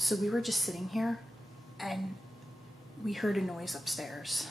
So we were just sitting here and we heard a noise upstairs.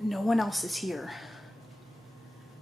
No one else is here.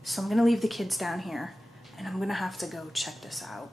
So I'm gonna leave the kids down here and I'm gonna have to go check this out.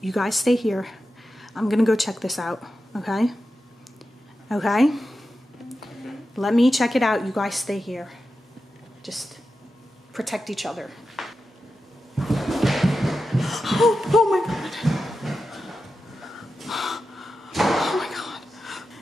You guys stay here. I'm gonna go check this out, okay? Okay? Let me check it out. You guys stay here. Just protect each other. Oh, oh my god. Oh my god.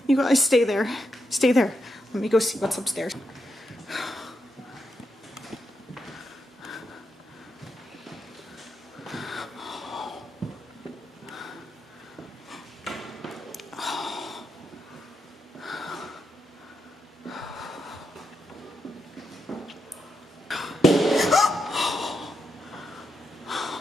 You guys stay there. Stay there. Let me go see what's upstairs.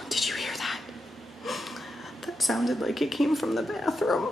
Did you hear that? That sounded like it came from the bathroom.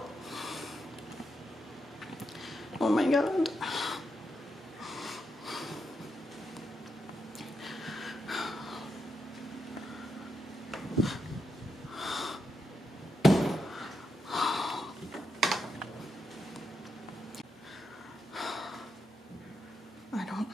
Oh my god. I don't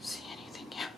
see anything yet.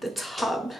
The tub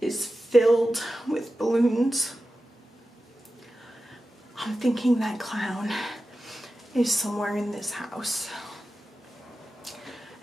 is filled with balloons. I'm thinking that clown is somewhere in this house.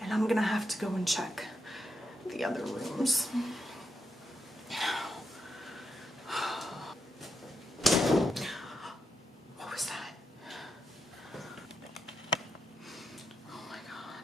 And I'm gonna have to go and check the other rooms. What was that? Oh my god.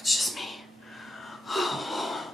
it's just me. Oh,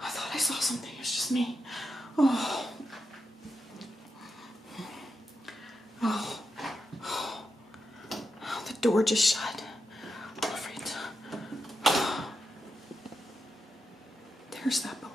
I thought I saw something. It's just me. Oh. Oh. Oh. The door just shut. I'm afraid. There's that balloon.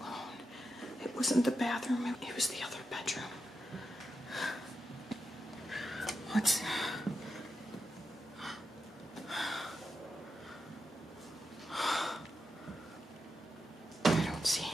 It wasn't the bathroom, it- it was the other bedroom. What's. I don't see.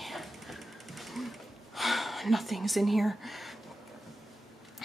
Nothing's in here.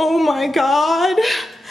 Oh my god!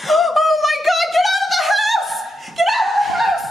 Oh my god, get out of the house! Get out of the house!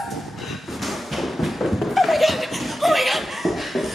Oh my god! Oh my god!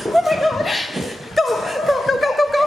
Oh my god! Go! Go, go, go, go, go!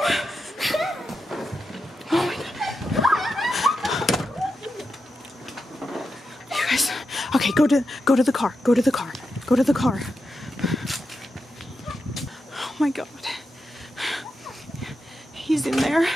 Oh my god. You guys Okay, go to go to the car. Go to the car. Go to the car. Oh my god. He's in there.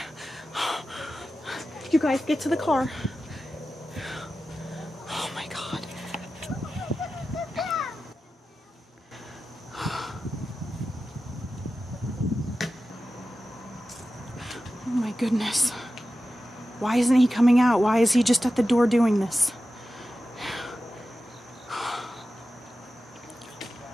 You guys get to the car. Oh my god. Oh my goodness. Why isn't he coming out? Why is he just at the door doing this?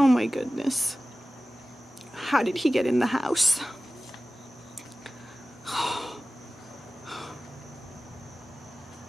Oh my goodness. How did he get in the house?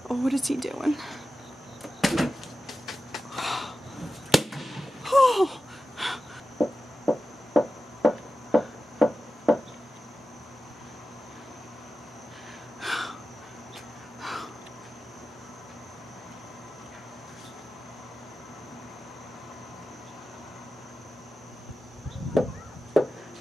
Oh, what is he doing? Oh.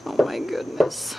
Oh my goodness.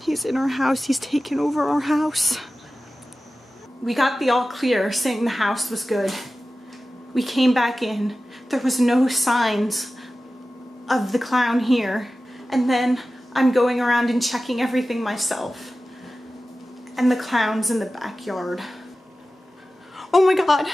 He's in our house. He's taken over our house. We got the all clear saying the house was good. We came back in. There was no signs of the clown here. And then I'm going around and checking everything myself. And the clown's in the backyard. Oh my god.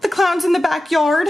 The clown's in the backyard.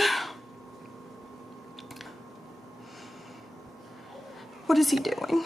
What is he doing?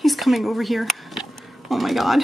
He's coming over here. Oh my god.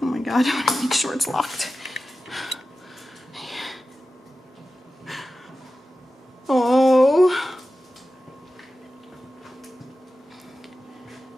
Oh my god, I want to make sure it's locked. Oh.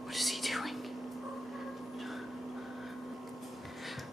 What is he doing?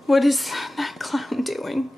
What is clown doing?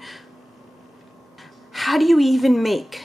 How do you even make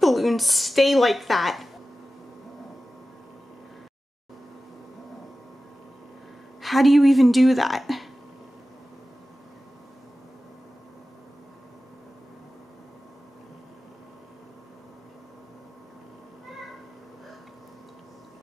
balloons stay like that? How do you even do that?